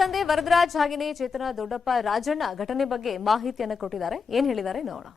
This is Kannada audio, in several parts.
ತಂದೆ ವರದರಾಜ್ ಹಾಗೆಯೇ ಚೇತನ ದೊಡ್ಡಪ್ಪ ರಾಜಣ್ಣ ಘಟನೆ ಬಗ್ಗೆ ಮಾಹಿತಿಯನ್ನು ಕೊಟ್ಟಿದ್ದಾರೆ. ಏನ್ ಹೇಳಿದ್ದಾರೆ ನೋಡೋಣ.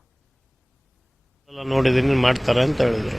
ಎಲ್ಲ ಮಾಡ್ತಾರೆ ಅಂತ ಹೇಳಿದ್ರು.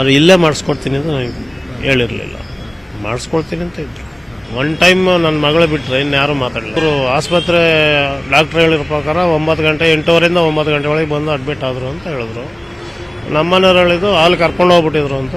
ಅದು ಇಲ್ಲೇ ಮಾಡಿಸ್ಕೊಡ್ತೀನಿ ಅಂತ ನನಗೆ ಹೇಳಿರಲಿಲ್ಲ. ಮಾಡಿಸ್ಕೊಡ್ತೀನಿ ಅಂತ ಇದ್ರು. ಒನ್ ಟೈಮ್ ನನ್ನ ಮಗಳು ಬಿಟ್ಟರೆ ಇನ್ಯಾರು ಮಾತಾಡಲಿಲ್ಲ. ಅವರು ಆಸ್ಪತ್ರೆ ಡಾಕ್ಟ್ರ್ ಹೇಳಿರೋ ಪ್ರಕಾರ ಒಂಬತ್ತು ಗಂಟೆ ಎಂಟೂವರೆಯಿಂದ ಒಂಬತ್ತು ಗಂಟೆ ಒಳಗೆ ಬಂದು ಅಡ್ಮಿಟ್ ಆದರು ಅಂತ ಹೇಳಿದ್ರು. ನಮ್ಮನೆಯವ್ರು ಹೇಳಿದ್ದು ಅಲ್ಲಿ ಕರ್ಕೊಂಡು ಹೋಗ್ಬಿಟ್ಟಿದ್ರು ಅಂತ.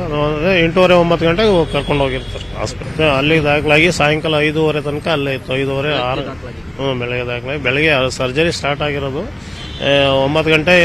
ಎಂಟೂವರೆ ಒಂಬತ್ತು ಗಂಟೆಗೆ ಹೋಗಿ ಕರ್ಕೊಂಡು ಹೋಗಿರ್ತಾರೆ. ಆಸ್ಪತ್ರೆ ಅಲ್ಲಿ ದಾಖಲಾಗಿ ಸಾಯಂಕಾಲ ಐದೂವರೆ ತನಕ ಅಲ್ಲೇ ಇತ್ತು. ಐದೂವರೆ ಆರು ಹ್ಞೂ ಬೆಳಗ್ಗೆ ದಾಖಲಾಗಿ ಬೆಳಗ್ಗೆ ಸರ್ಜರಿ ಸ್ಟಾರ್ಟ್ ಆಗಿರೋದು ಒಂಬತ್ತು ಗಂಟೆ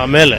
ಆಮೇಲೆ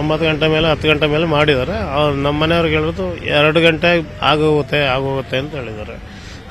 ಒಂಬತ್ತು ಗಂಟೆ ಮೇಲೆ ಹತ್ತು ಗಂಟೆ ಮೇಲೆ ಮಾಡಿದ್ದಾರೆ. ಅವ್ರು ನಮ್ಮ ಮನೆಯವ್ರಿಗೆ ಹೇಳಿದ್ರು ಎರಡು ಗಂಟೆ ಆಗೋಗುತ್ತೆ ಆಗೋಗುತ್ತೆ ಅಂತ ಹೇಳಿದ್ದಾರೆ.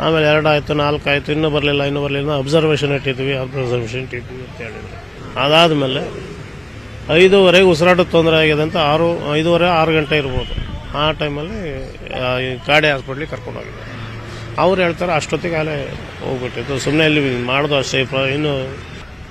ಆಮೇಲೆ ಎರಡು ಆಯಿತು ನಾಲ್ಕು ಆಯಿತು ಇನ್ನೂ ಬರಲಿಲ್ಲ ಇನ್ನೂ ಬರಲಿಲ್ಲ ಅಬ್ಸರ್ವೇಷನ್ ಇಟ್ಟಿದ್ವಿ ಅಬ್ಸರ್ವೇಷನ್ ಇಟ್ಟಿದ್ವಿ ಅಂತ ಹೇಳಿದ್ರು ಅದಾದಮೇಲೆ ಐದೂವರೆಗೆ ಉಸಿರಾಟದ ತೊಂದರೆ ಆಗಿದೆ ಅಂತ ಆರು, ಐದೂವರೆ, ಆರು ಗಂಟೆ ಇರ್ಬೋದು. ಆ ಟೈಮಲ್ಲಿ ಕಾಡೆ ಹಾಸ್ಪಿಟ್ಲಿಗೆ ಕರ್ಕೊಂಡು ಹೋಗಿದ್ದಾರೆ. ಅವ್ರು ಹೇಳ್ತಾರೆ, ಅಷ್ಟೊತ್ತಿಗೆ ಅಲ್ಲೇ ಹೋಗ್ಬಿಟ್ಟಿತ್ತು ಸುಮ್ಮನೆ ಅಲ್ಲಿ ಮಾಡೋದು ಅಷ್ಟೇ, ಇನ್ನು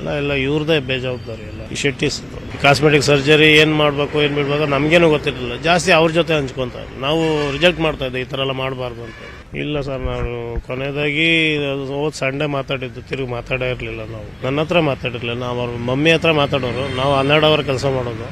ಎಲ್ಲ ಎಲ್ಲ ಇವ್ರದೇ ಬೇಜವಾಬ್ದಾರಿ ಎಲ್ಲ. ಈ ಶೆಟ್ಟಿಸ್ ಕಾಸ್ಮೆಟಿಕ್ ಸರ್ಜರಿ ಏನು ಮಾಡಬೇಕು, ಏನು ಬಿಡ್ಬೇಕು ನಮಗೇನು ಗೊತ್ತಿರಲಿಲ್ಲ. ಜಾಸ್ತಿ ಅವ್ರ ಜೊತೆ ಹಂಚ್ಕೊಂತ ನಾವು ರಿಜೆಕ್ಟ್ ಮಾಡ್ತಾ ಇದ್ದೆ, ಈ ಥರ ಎಲ್ಲ ಮಾಡಬಾರ್ದು ಅಂತ. ಇಲ್ಲ ಸರ್ ನಾವು ಕೊನೆಯದಾಗಿ ಹೋದ್ ಸಂಡೇ ಮಾತಾಡಿದ್ದು, ತಿರುಗಿ ಮಾತಾಡೇ ಇರಲಿಲ್ಲ ನಾವು. ನನ್ನ ಹತ್ರ ಮಾತಾಡಿರಲಿಲ್ಲ, ನಾವು ಅವ್ರ ಮಮ್ಮಿ ಹತ್ರ ಮಾತಾಡೋರು. ನಾವು ಹನ್ನೆರಡು ಅವರ್ ಕೆಲಸ ಮಾಡೋದು.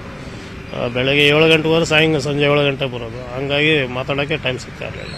ಬೆಳಗ್ಗೆ ಏಳು ಗಂಟೆವರೆ ಸಾಯಂಕಾಲ ಸಂಜೆ ಏಳು ಗಂಟೆ ಬರೋದು. ಹಂಗಾಗಿ ಮಾತಾಡೋಕ್ಕೆ ಟೈಮ್ ಸಿಗ್ತಾ ಇರಲಿಲ್ಲ.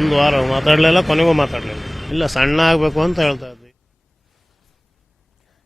ಒಂದು ವಾರ ಮಾತಾಡಲಿಲ್ಲ, ಕೊನೆಗೂ ಮಾತಾಡಲಿಲ್ಲ. ಇಲ್ಲ, ಸಣ್ಣ ಆಗಬೇಕು ಅಂತ ಹೇಳ್ತಾ ಇದ್ವಿ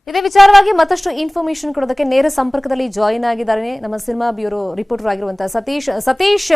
ಇದೇ ವಿಚಾರವಾಗಿ ಮತ್ತಷ್ಟು ಇನ್ಫಾರ್ಮೇಶನ್ ಕೊಡೋದಕ್ಕೆ ನೇರ ಸಂಪರ್ಕದಲ್ಲಿ ಜಾಯಿನ್ ಆಗಿದ್ದಾರೆ ನಮ್ಮ ಸಿನಿಮಾ ಬ್ಯೂರೋ ರಿಪೋರ್ಟರ್ ಆಗಿರುವಂತಹ ಸತೀಶ್. ಸತೀಶ್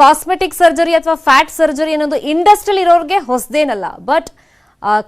ಕಾಸ್ಮೆಟಿಕ್ ಸರ್ಜರಿ ಅಥವಾ ಫ್ಯಾಟ್ ಸರ್ಜರಿ ಅನ್ನೋದು ಇಂಡಸ್ಟ್ರಿಯಲ್ಲಿ ಇರೋರಿಗೆ ಹೊಸದೇನಲ್ಲ ಬಟ್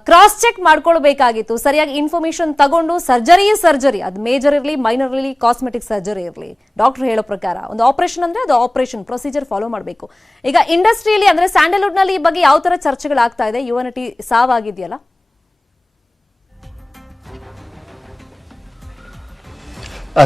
ಕ್ರಾಸ್ ಚೆಕ್ ಮಾಡ್ಕೊಳ್ಬೇಕಾಗಿತ್ತು. ಸರಿಯಾಗಿ ಇನ್ಫಾರ್ಮೇಶನ್ ತಗೊಂಡು ಸರ್ಜರಿ ಸರ್ಜರಿ ಅದು ಮೇಜರ್ ಇರಲಿ ಮೈನರ್ ಇರಲಿ ಕಾಸ್ಮೆಟಿಕ್ ಸರ್ಜರಿ ಇರಲಿ. ಡಾಕ್ಟರ್ ಹೇಳೋ ಪ್ರಕಾರ ಒಂದು ಆಪರೇಷನ್ ಅಂದ್ರೆ ಅದು ಆಪರೇಷನ್ ಪ್ರೊಸೀಜರ್ ಫಾಲೋ ಮಾಡಬೇಕು. ಈಗ ಇಂಡಸ್ಟ್ರಿಯಲ್ಲಿ ಅಂದ್ರೆ ಸ್ಯಾಂಡಲ್ವುಡ್ನಲ್ಲಿ ಈ ಬಗ್ಗೆ ಯಾವ ತರ ಚರ್ಚೆಗಳಾಗ್ತಾ ಇದೆ? ಯುವ ನಟಿ ಸಾವಾಗಿದೆಯಲ್ಲ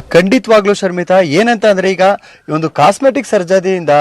ಖಂಡಿತವಾಗ್ಲೂ ಶರ್ಮಿತಾ ಏನಂತ ಅಂದ್ರೆ ಈಗ ಒಂದು ಕಾಸ್ಮೆಟಿಕ್ ಸರ್ಜರಿಯಿಂದ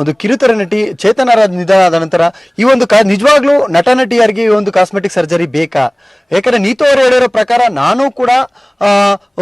ಒಂದು ಕಿರುತೆರೆ ನಟಿ ಚೇತನರಾಜ್ ನಿಧನ ಆದ ನಂತರ ಈ ಒಂದು ಕಾ ನಿಜವಾಗ್ಲೂ ನಟ ನಟಿಯರಿಗೆ ಈ ಒಂದು ಕಾಸ್ಮೆಟಿಕ್ ಸರ್ಜರಿ ಬೇಕಾ? ಯಾಕಂದ್ರೆ ನೀತು ಅವರು ಹೇಳಿರೋ ಪ್ರಕಾರ ನಾನು ಕೂಡ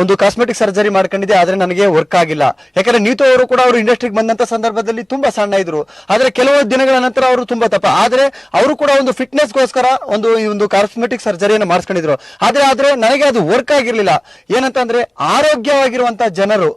ಒಂದು ಕಾಸ್ಮೆಟಿಕ್ ಸರ್ಜರಿ ಮಾಡ್ಕೊಂಡಿದ್ದೆ, ಆದ್ರೆ ನನಗೆ ವರ್ಕ್ ಆಗಿಲ್ಲ. ಯಾಕಂದ್ರೆ ನೀತು ಅವರು ಕೂಡ ಅವರು ಇಂಡಸ್ಟ್ರಿಗೆ ಬಂದಂತ ಸಂದರ್ಭದಲ್ಲಿ ತುಂಬಾ ಸಣ್ಣ ಇದ್ರು. ಆದ್ರೆ ಕೆಲವು ದಿನಗಳ ನಂತರ ಅವರು ತುಂಬಾ ತಪ್ಪ. ಆದ್ರೆ ಅವರು ಕೂಡ ಒಂದು ಫಿಟ್ನೆಸ್ಗೋಸ್ಕರ ಒಂದು, ಈ ಒಂದು ಕಾಸ್ಮೆಟಿಕ್ ಸರ್ಜರಿಯನ್ನು ಮಾಡಿಸ್ಕೊಂಡಿದ್ರು. ಆದ್ರೆ ಆದ್ರೆ ನನಗೆ ಅದು ವರ್ಕ್ ಆಗಿರ್ಲಿಲ್ಲ. ಏನಂತಂದ್ರೆ ಆರೋಗ್ಯವಾಗಿರುವಂತ ಜನರು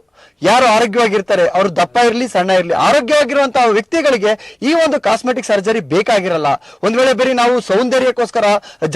ಯಾರು ಆರೋಗ್ಯವಾಗಿರ್ತಾರೆ ಅವರು ದಪ್ಪ ಇರಲಿ ಸಣ್ಣ ಇರಲಿ ಆರೋಗ್ಯವಾಗಿರುವಂತಹ ವ್ಯಕ್ತಿಗಳಿಗೆ ಈ ಒಂದು ಕಾಸ್ಮೆಟಿಕ್ ಸರ್ಜರಿ ಬೇಕಾಗಿರಲ್ಲ. ಒಂದ್ ವೇಳೆ ಬರೀ ನಾವು ಸೌಂದರ್ಯಕ್ಕೋಸ್ಕರ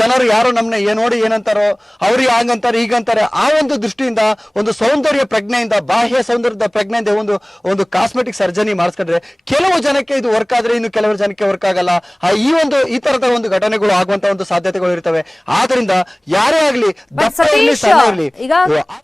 ಜನರು ಯಾರು ನಮ್ಮನ್ನ ಏ ನೋಡಿ ಏನಂತಾರೋ ಅವ್ರು ಹಂಗಂತಾರೆ ಹೀಗಂತಾರೆ ಆ ಒಂದು ದೃಷ್ಟಿಯಿಂದ ಒಂದು ಸೌಂದರ್ಯ ಪ್ರಜ್ಞೆಯಿಂದ ಬಾಹ್ಯ ಸೌಂದರ್ಯದ ಪ್ರಜ್ಞೆಯಿಂದ ಒಂದು ಒಂದು ಕಾಸ್ಮೆಟಿಕ್ ಸರ್ಜರಿ ಮಾಡಿಸ್ಕೊಂಡ್ರೆ ಕೆಲವು ಜನಕ್ಕೆ ಇದು ವರ್ಕ್ ಆದ್ರೆ ಇನ್ನು ಕೆಲವರು ಜನಕ್ಕೆ ವರ್ಕ್ ಆಗಲ್ಲ. ಆ ಈ ಒಂದು ಈ ತರದ ಒಂದು ಘಟನೆಗಳು ಆಗುವಂತ ಒಂದು ಸಾಧ್ಯತೆಗಳು ಇರ್ತವೆ. ಆದ್ರಿಂದ ಯಾರೇ ಆಗ್ಲಿ ದಪ್ಪ ಇರ್ಲಿ ಸಣ್ಣ ಇರ್ಲಿ ಈಗ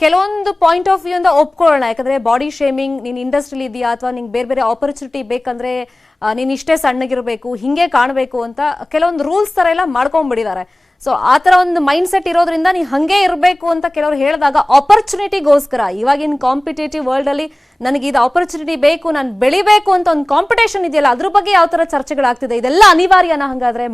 ಕೆಲವೊಂದು ಪಾಯಿಂಟ್ ಆಫ್ ವ್ಯೂ ಇಂದ ಒಪ್ಕೊಳ್ಳೋಣ. ಯಾಕಂದ್ರೆ ಬಾಡಿ ಶೇಮಿಂಗ್, ನೀನ್ ಇಂಡಸ್ಟ್ರಿಲಿ ಇದೆಯಾ ಅಥವಾ ನಿಂಗೆ ಬೇರೆ ಬೇರೆ ಆಪರ್ಚುನಿಟಿ ಬೇಕಂದ್ರೆ ನೀನ್ ಇಷ್ಟೇ ಸಣ್ಣಗಿರಬೇಕು, ಹಿಂಗೆ ಕಾಣಬೇಕು ಅಂತ ಕೆಲವೊಂದು ರೂಲ್ಸ್ ತರ ಎಲ್ಲ ಮಾಡ್ಕೊಂಡ್ಬಿಟ್ಟಿದ್ದಾರೆ ಸೊ ಆ ತರ ಒಂದು ಮೈಂಡ್ ಸೆಟ್ ಇರೋದ್ರಿಂದ ನೀ ಹಂಗೆ ಇರಬೇಕು ಅಂತ ಕೆಲವರು ಹೇಳಿದಾಗ ಆಪರ್ಚುನಿಟಿಗೋಸ್ಕರ ಇವಾಗಿನ ಕಾಂಪಿಟೇಟಿವ್ ವರ್ಲ್ಡ್ ಅಲ್ಲಿ ನನಗೆ ಇದು ಆಪರ್ಚುನಿಟಿ ಬೇಕು, ನಾನು ಬೆಳಿಬೇಕು ಅಂತ ಒಂದು ಕಾಂಪಿಟೇಷನ್ ಇದೆಯಲ್ಲ, ಅದ್ರ ಬಗ್ಗೆ ಯಾವ ತರ ಚರ್ಚೆಗಳಾಗ್ತಿದೆ? ಇದೆಲ್ಲ ಅನಿವಾರ್ಯನ ಹಂಗಾದ್ರೆ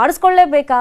ಮಾಡಿಸ್ಕೊಳ್ಳೇಬೇಕಾ?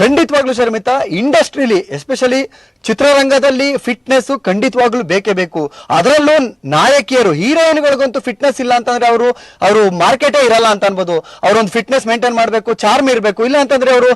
ಖಂಡಿತವಾಗ್ಲೂ ಶರ್ಮಿತಾ ಇಂಡಸ್ಟ್ರಿಲಿ, ಎಸ್ಪೆಷಲಿ ಚಿತ್ರರಂಗದಲ್ಲಿ ಫಿಟ್ನೆಸ್ ಖಂಡಿತವಾಗ್ಲೂ ಬೇಕೇ ಬೇಕು. ಅದರಲ್ಲೂ ನಾಯಕಿಯರು, ಹೀರೋಯಿನ್ಗಳಿಗಂತೂ ಫಿಟ್ನೆಸ್ ಇಲ್ಲ ಅಂತಂದ್ರೆ ಅವರು ಅವರು ಮಾರ್ಕೆಟೇ ಇರಲ್ಲ ಅಂತ ಅನ್ಬೋದು. ಅವರೊಂದು ಫಿಟ್ನೆಸ್ ಮೇಂಟೈನ್ ಮಾಡಬೇಕು, ಚಾರ್ಮ್ ಇರಬೇಕು. ಇಲ್ಲ ಅಂತಂದ್ರೆ ಅವರು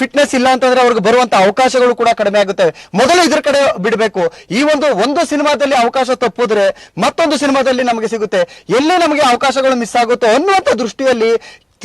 ಫಿಟ್ನೆಸ್ ಇಲ್ಲ ಅಂತಂದ್ರೆ ಅವ್ರಿಗೆ ಬರುವಂತ ಅವಕಾಶಗಳು ಕೂಡ ಕಡಿಮೆ ಆಗುತ್ತೆ. ಮೊದಲು ಇದ್ರ ಕಡೆ ಬಿಡಬೇಕು. ಈ ಒಂದು ಒಂದು ಸಿನಿಮಾದಲ್ಲಿ ಅವಕಾಶ ತಪ್ಪಿದ್ರೆ ಮತ್ತೊಂದು ಸಿನಿಮಾದಲ್ಲಿ ನಮಗೆ ಸಿಗುತ್ತೆ. ಎಲ್ಲಿ ನಮಗೆ ಅವಕಾಶಗಳು ಮಿಸ್ ಆಗುತ್ತೋ ಅನ್ನುವಂಥ ದೃಷ್ಟಿಯಲ್ಲಿ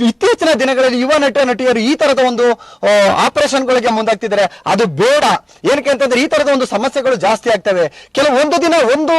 ಇತ್ತೀಚಿನ ದಿನಗಳಲ್ಲಿ ಯುವ ನಟ ನಟಿಯರು ಈ ತರದ ಒಂದು ಆಪರೇಷನ್ಗಳಿಗೆ ಮುಂದಾಗ್ತಿದ್ದಾರೆ. ಅದು ಬೇಡ. ಏನಕ್ಕೆ ಅಂತಂದ್ರೆ ಈ ತರದ ಒಂದು ಸಮಸ್ಯೆಗಳು ಜಾಸ್ತಿ ಆಗ್ತವೆ. ಕೆಲವು ಒಂದು ದಿನ ಒಂದು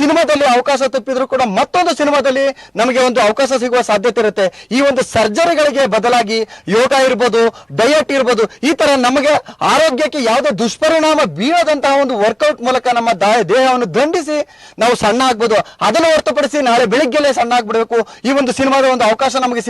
ಸಿನಿಮಾದಲ್ಲಿ ಅವಕಾಶ ತಪ್ಪಿದ್ರು ಕೂಡ ಮತ್ತೊಂದು ಸಿನಿಮಾದಲ್ಲಿ ನಮಗೆ ಒಂದು ಅವಕಾಶ ಸಿಗುವ ಸಾಧ್ಯತೆ ಇರುತ್ತೆ. ಈ ಒಂದು ಸರ್ಜರಿಗಳಿಗೆ ಬದಲಾಗಿ ಯೋಗ ಇರ್ಬೋದು, ಡಯಟ್ ಇರ್ಬೋದು, ಈ ತರ ನಮಗೆ ಆರೋಗ್ಯಕ್ಕೆ ಯಾವುದೇ ದುಷ್ಪರಿಣಾಮ ಬೀಳದಂತಹ ಒಂದು ವರ್ಕೌಟ್ ಮೂಲಕ ನಮ್ಮ ದೇಹವನ್ನು ದಂಡಿಸಿ ನಾವು ಸಣ್ಣ ಆಗ್ಬೋದು. ಅದನ್ನು ಹೊರತುಪಡಿಸಿ ನಾಳೆ ಬೆಳಿಗ್ಗೆಲೆ ಸಣ್ಣ ಆಗ್ಬಿಡ್ಬೇಕು. ಈ ಒಂದು ಸಿನಿಮಾದ ಒಂದು ಅವಕಾಶ ನಮಗೆ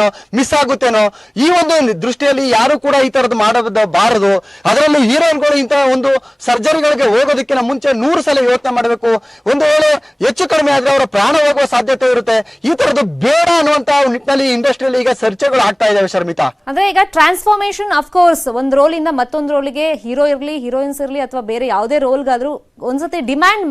ಸಿಕ್ಬಿಡುತ್ತೇನೋ ಮಿಸ್ ಆಗುತ್ತೇನೋ, ಈ ಒಂದು ದೃಷ್ಟಿಯಲ್ಲಿ ಯಾರು ಕೂಡ ಈ ತರದ್ದು ಮಾಡಬಾರದು ಅದರಲ್ಲೂ ಹೀರೋಯಿನ್ಗಳು ಇಂತಹ ಒಂದು ಸರ್ಜರಿಗಳಿಗೆ ಹೋಗೋದಕ್ಕಿಂತ ಮುಂಚೆ ನೂರು ಸಲ ಯೋಚನೆ ಮಾಡಬೇಕು. ಒಂದು ವೇಳೆ ಹೆಚ್ಚು ಕಡಿಮೆ ಆದ್ರೆ ಅವರ ಪ್ರಾಣ ಹೋಗುವ ಸಾಧ್ಯತೆ ಇರುತ್ತೆ. ಈ ತರದ್ದು ಬೇಡ ಅನ್ನುವಂತ ನಿಟ್ಟಿನಲ್ಲಿ ಇಂಡಸ್ಟ್ರಿಯಲ್ಲಿ ಈಗ ಸರ್ಚೆಗಳು ಆಗ್ತಾ ಇದಾವೆ ಶರ್ಮಿತಾ. ಅಂದ್ರೆ ಈಗ ಟ್ರಾನ್ಸ್ಫಾರ್ಮೇಶನ್ ಕೋರ್ಸ್ ಒಂದ್ ರೋಲ್ ಇಂದ ಮತ್ತೊಂದು ರೋಲ್ಗೆ ಹೀರೋ ಇರ್ಲಿ ಹೀರೋಯಿನ್ಸ್ ಇರ್ಲಿ ಅಥವಾ ಬೇರೆ ಯಾವುದೇ ರೋಲ್ಗಾದ್ರೂ ಒಂದ್ಸತಿ ಡಿಮ್ಯಾಂಡ್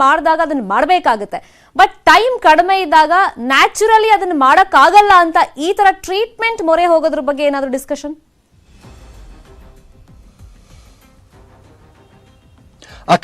ಮಾಡಿದಾಗ ಅದನ್ನ ಮಾಡಬೇಕಾಗುತ್ತೆ. ಬಟ್ ಟೈಮ್ ಕಡಿಮೆ ಇದ್ದಾಗ ನ್ಯಾಚುರಲಿ ಅದನ್ನ ಮಾಡೋಕ್ಕಾಗಲ್ಲ ಅಂತ ಈ ತರ ಟ್ರೀಟ್ಮೆಂಟ್ ಮೊರೆ ಹೋಗೋದ್ರ ಬಗ್ಗೆ ಏನಾದರೂ ಡಿಸ್ಕಷನ್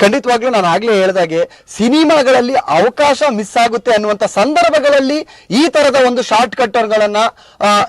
ಖಂಡಿತವಾಗ್ಲೂ ನಾನು ಆಗ್ಲೇ ಹೇಳಿದಾಗೆ ಸಿನಿಮಾಗಳಲ್ಲಿ ಅವಕಾಶ ಮಿಸ್ ಆಗುತ್ತೆ ಅನ್ನುವಂತ ಸಂದರ್ಭಗಳಲ್ಲಿ ಈ ತರದ ಒಂದು ಶಾರ್ಟ್ ಕಟ್ಟರ್ಗಳನ್ನ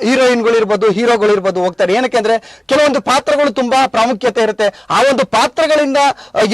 ಹೀರೋಯಿನ್ಗಳು ಇರ್ಬೋದು ಹೀರೋಗಳು ಇರ್ಬೋದು ಹೋಗ್ತಾರೆ. ಏನಕ್ಕೆ ಅಂದ್ರೆ ಕೆಲವೊಂದು ಪಾತ್ರಗಳು ತುಂಬಾ ಪ್ರಾಮುಖ್ಯತೆ ಇರುತ್ತೆ. ಆ ಒಂದು ಪಾತ್ರಗಳಿಂದ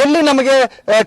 ಎಲ್ಲಿ ನಮಗೆ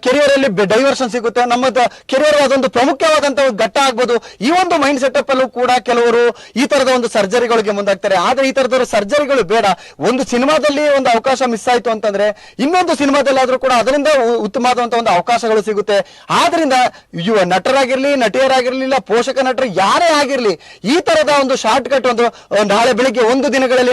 ಕೆರಿಯರ್ ಅಲ್ಲಿ ಡೈವರ್ಷನ್ ಸಿಗುತ್ತೆ ನಮ್ಮ ಕೆರಿಯರ್ ಅದೊಂದು ಪ್ರಮುಖವಾದಂತ ಒಂದು ಘಟ್ಟ ಆಗ್ಬೋದು. ಈ ಒಂದು ಮೈಂಡ್ ಸೆಟಪ್ ಅಲ್ಲೂ ಕೂಡ ಕೆಲವರು ಈ ತರದ ಒಂದು ಸರ್ಜರಿಗಳಿಗೆ ಮುಂದಾಗ್ತಾರೆ. ಆದ್ರೆ ಈ ತರದ ಸರ್ಜರಿಗಳು ಬೇಡ. ಒಂದು ಸಿನಿಮಾದಲ್ಲಿ ಒಂದು ಅವಕಾಶ ಮಿಸ್ ಆಯ್ತು ಅಂತಂದ್ರೆ ಇನ್ನೊಂದು ಸಿನಿಮಾದಲ್ಲಿ ಆದ್ರೂ ಕೂಡ ಅದರಿಂದ ಉ- ಉತ್ತಮವಾದಂತ ಒಂದು ಅವಕಾಶಗಳು ಸಿಗುತ್ತೆ. ಆದ್ರಿಂದ ಯುವ ನಟರಾಗಿರ್ಲಿ ನಟಿಯರಾಗಿರ್ಲಿಲ್ಲ ಪೋಷಕ ನಟರು ಯಾರೇ ಆಗಿರ್ಲಿ, ಈ ತರದ ಒಂದು ಶಾರ್ಟ್ ಕಟ್ ಒಂದು ನಾಳೆ ಬೆಳಿಗ್ಗೆ ಒಂದು ದಿನಗಳಲ್ಲಿ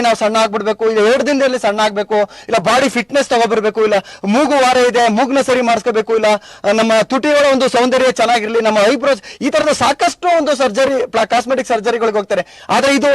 ನಾವು ಸಣ್ಣ ಆಗ್ಬಿಡ್ಬೇಕು, ಇಲ್ಲ ಎರಡು ದಿನದಲ್ಲಿ ಸಣ್ಣ ಆಗ್ಬೇಕು, ಇಲ್ಲ ಬಾಡಿ ಫಿಟ್ನೆಸ್ ತಗೋಬರ್ಬೇಕು, ಇಲ್ಲ ಮೂಗು ವಾರ ಇದೆ, ಮೂಗ್ನ ಸರಿ ಮಾಡಿಸ್ಕೋಬೇಕು, ಇಲ್ಲ ನಮ್ಮ ತುಟಿಗಳ ಒಂದು ಸೌಂದರ್ಯ ಚೆನ್ನಾಗಿರ್ಲಿ, ನಮ್ಮ ಐಬ್ರೋಸ್, ಈ ತರದ ಸಾಕಷ್ಟು ಒಂದು ಸರ್ಜರಿ ಕಾಸ್ಮೆಟಿಕ್ ಸರ್ಜರಿಗಳಿಗೆ ಹೋಗ್ತಾರೆ. ಆದ್ರೆ ಇದು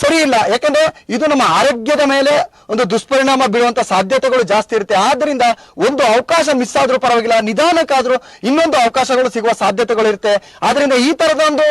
ಸರಿ ಇಲ್ಲ. ಯಾಕಂದ್ರೆ ಇದು ನಮ್ಮ ಆರೋಗ್ಯದ ಮೇಲೆ ಒಂದು ದುಷ್ಪರಿಣಾಮ ಬೀಳುವಂತ ಸಾಧ್ಯತೆಗಳು ಜಾಸ್ತಿ ಇರುತ್ತೆ. ಆದ್ರಿಂದ ಒಂದು ಅವಕಾಶ ಮಿಸ್ ಆದ್ರೂ ಪರವಾಗಿಲ್ಲ ನಿಧಾನಕ್ಕಾದ್ರೂ ಇನ್ನೊಂದು ಅವಕಾಶಗಳು ಸಿಗುವ ಸಾಧ್ಯತೆಗಳು ಇರುತ್ತೆ ಆದ್ರಿಂದ ಈ ತರದ ಒಂದು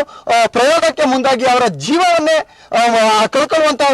ಪ್ರಯೋಗಕ್ಕೆ ಮುಂದಾಗಿ ಅವರ ಜೀವವನ್ನೇ ಕಳ್ಕೊಳ್ಳುವಂತಹ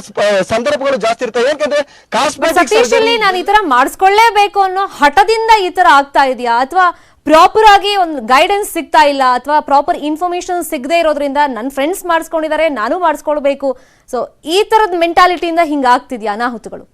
ಸಂದರ್ಭಗಳು ಜಾಸ್ತಿ ಇರುತ್ತೆ. ಯಾಕಂದ್ರೆ ಕಾಸ್ಮೆಟಿಕ್ ಸತೀಶ್ ಇಲ್ಲಿ ನಾನು ಈ ತರ ಮಾಡಿಸ್ಕೊಳ್ಳೇಬೇಕು ಅನ್ನೋ ಹಠದಿಂದ ಈ ತರ ಆಗ್ತಾ ಇದೆಯಾ? ಅಥವಾ ಪ್ರಾಪರ್ ಆಗಿ ಒಂದು ಗೈಡೆನ್ಸ್ ಸಿಗ್ತಾ ಇಲ್ಲ? ಅಥವಾ ಪ್ರಾಪರ್ ಇನ್ಫಾರ್ಮೇಶನ್ ಸಿಗದೆ ಇರೋದ್ರಿಂದ ನನ್ನ ಫ್ರೆಂಡ್ಸ್ ಮಾಡಿಸ್ಕೊಂಡಿದ್ದಾರೆ ನಾನು ಮಾಡಿಸ್ಕೊಳ್ಬೇಕು? ಸೊ ಈ ತರದ ಮೆಂಟಾಲಿಟಿಯಿಂದ ಹಿಂಗಾಗ್ತಿದ್ಯಾ ಅನಾಹುತಗಳು?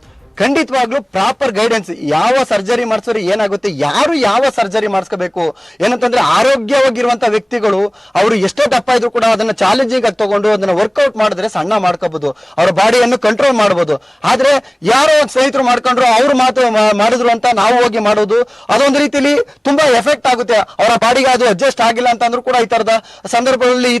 ಖಂಡಿತವಾಗ್ಲೂ ಪ್ರಾಪರ್ ಗೈಡೆನ್ಸ್ ಯಾವ ಸರ್ಜರಿ ಮಾಡಿಸೋರು ಏನಾಗುತ್ತೆ? ಯಾರು ಯಾವ ಸರ್ಜರಿ ಮಾಡಿಸ್ಕೋಬೇಕು? ಏನಂತಂದ್ರೆ ಆರೋಗ್ಯವಾಗಿರುವಂತ ವ್ಯಕ್ತಿಗಳು ಅವರು ಎಷ್ಟೇ ದಪ್ಪ ಇದ್ರು ಕೂಡ ಅದನ್ನ ಚಾಲೆಂಜಿಂಗ್ ಆಗಿ ತಗೊಂಡು ಅದನ್ನ ವರ್ಕೌಟ್ ಮಾಡಿದ್ರೆ ಸಣ್ಣ ಮಾಡ್ಕೋಬಹುದು ಅವರ ಬಾಡಿಯನ್ನು ಕಂಟ್ರೋಲ್ ಮಾಡಬಹುದು ಆದ್ರೆ ಯಾರೋ ಒಂದ್ ಸ್ನೇಹಿತರು ಮಾಡ್ಕೊಂಡ್ರು ಅವ್ರು ಮಾತು ಮಾಡಿದ್ರು ಅಂತ ನಾವು ಹೋಗಿ ಮಾಡೋದು ಅದೊಂದು ರೀತಿಲಿ ತುಂಬಾ ಎಫೆಕ್ಟ್ ಆಗುತ್ತೆ. ಅವರ ಬಾಡಿಗೆ ಅದು ಅಡ್ಜಸ್ಟ್ ಆಗಿಲ್ಲ ಅಂತ ಕೂಡ ಈ ತರದ ಸಂದರ್ಭಗಳಲ್ಲಿ ಈ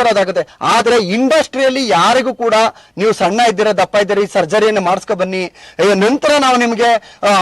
ತರದಾಗುತ್ತೆ. ಆದ್ರೆ ಇಂಡಸ್ಟ್ರಿಯಲ್ಲಿ ಯಾರಿಗೂ ಕೂಡ ನೀವು ಸಣ್ಣ ಇದ್ದೀರಾ ದಪ್ಪ ಇದ್ದೀರಾ ಈ ಸರ್ಜರಿಯನ್ನು ಮಾಡಿಸ್ಕೊ ಬನ್ನಿ. ಏ, ನಂತರ ನಾವು ನಿಮಗೆ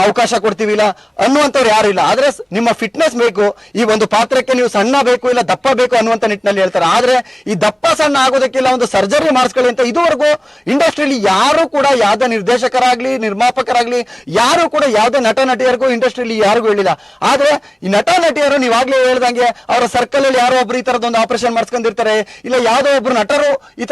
ಅವಕಾಶ ಕೊಡ್ತೀವಿ ಇಲ್ಲ ಅನ್ನುವಂಥವ್ರು ಯಾರು ಇಲ್ಲ. ಆದ್ರೆ ನಿಮ್ಮ ಫಿಟ್ನೆಸ್ ಬೇಕು, ಈ ಒಂದು ಪಾತ್ರಕ್ಕೆ ನೀವು ಸಣ್ಣ ಬೇಕು ಇಲ್ಲ ದಪ್ಪ ಬೇಕು ಅನ್ನುವಂತ ನಿಟ್ಟಿನಲ್ಲಿ ಹೇಳ್ತಾರೆ. ಆದ್ರೆ ಈ ದಪ್ಪ ಸಣ್ಣ ಆಗೋದಕ್ಕಿಲ್ಲ ಒಂದು ಸರ್ಜರಿ ಮಾಡಿಸ್ಕೊಳ್ಳಿ ಅಂತ ಇದುವರೆಗೂ ಇಂಡಸ್ಟ್ರಿಯಲ್ಲಿ ಯಾರು ಕೂಡ ಯಾವ್ದೇ ನಿರ್ದೇಶಕರಾಗ್ಲಿ, ನಿರ್ಮಾಪಕರಾಗ್ಲಿ, ಯಾರು ಕೂಡ ಯಾವುದೇ ನಟ ನಟಿಯರಿಗೂ ಇಂಡಸ್ಟ್ರಿಯಲ್ಲಿ ಯಾರಿಗೂ ಹೇಳಿಲ್ಲ. ಆದ್ರೆ ಈ ನಟ ನಟಿಯರು ನೀವಾಗ್ಲೇ ಹೇಳ್ದಂಗೆ ಅವರ ಸರ್ಕಲ್ ಅಲ್ಲಿ ಯಾರೋ ಒಬ್ರು ಈ ತರದೊಂದು ಆಪರೇಷನ್ ಮಾಡ್ಸ್ಕೊಂಡಿರ್ತಾರೆ, ಇಲ್ಲ ಯಾವುದೋ ಒಬ್ರು ನಟರು ಈ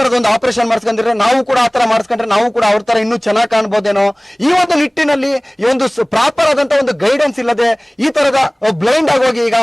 ತರದೊಂದು ಆಪರೇಷನ್ ಮಾಡಿಸ್ಕೊಂಡಿರ್ತಾರೆ, ನಾವು ಕೂಡ ಆ ತರ ಮಾಡಿಸ್ಕೊಂಡ್ರೆ ನಾವು ಕೂಡ ಅವ್ರ ತರ ಇನ್ನೂ ಚೆನ್ನಾಗಿ ಕಾಣ್ಬೋದೇನೋ. ಈ ಒಂದು ನಿಟ್ಟಿನಲ್ಲಿ ಈ ಒಂದು ಪ್ರಾಪರ್ ಆದಂತ ಒಂದು ಗೈಡೆನ್ಸ್ ಇಲ್ಲದೆ ಈ ತರದ ಬ್ಲೈಂಡ್ ಆಗೋಗಿ ಈಗ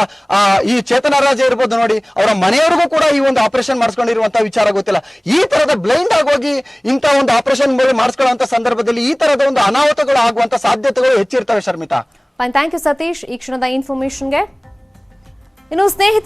ಈ ಚೇತನ ರಾಜ ಇರ್ಬೋದು ನೋಡಿ, ಅವರ ಮನೆಯವರಿಗೂ ಕೂಡ ಈ ಒಂದು ಆಪರೇಷನ್ ಮಾಡಿಸ್ಕೊಂಡಿರುವಂತಹ ವಿಚಾರ ಗೊತ್ತಿಲ್ಲ. ಈ ತರದ ಬ್ಲೈಂಡ್ ಆಗೋಗಿ ಇಂಥ ಒಂದು ಆಪರೇಷನ್ ಮಾಡಿಸ್ಕೊಳ್ಳುವಂತ ಸಂದರ್ಭದಲ್ಲಿ ಈ ತರದ ಒಂದು ಅನಾಹುತಗಳು ಆಗುವಂತ ಸಾಧ್ಯತೆಗಳು ಹೆಚ್ಚಿರ್ತವೆ ಶರ್ಮಿತಾ. ಥ್ಯಾಂಕ್ ಯು ಸತೀಶ್ ಈ ಕ್ಷಣದ ಇನ್ಫಾರ್ಮೇಶನ್ಗೆ ಇನ್ನು ಸ್ನೇಹಿತ